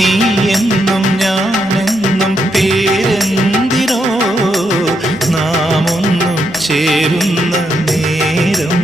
നീ എന്നും ഞാനെന്നും പേരെന്തിനോ നാം ഒന്നു ചേരുന്ന നേരം.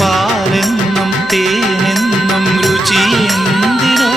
പാലെന്നും തേനെന്നും രുചി എന്തിനോ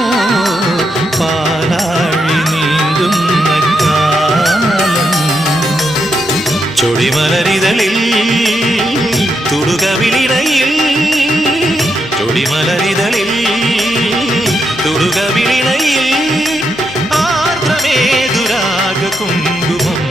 പാലാഴി നീന്തുന്ന കാലം ചൊടിമലരിതളിൽ തുടുകവിളിണയിൽ ചൊടിമലരിതളിൽ കുങ്കുമം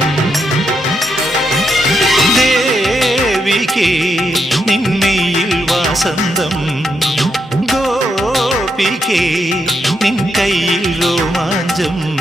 ദേവികേ നിന്നയിൽ വാസന്തം. ഗോപികേ നിൻ കയ്യിൽ രോമാഞ്ചം.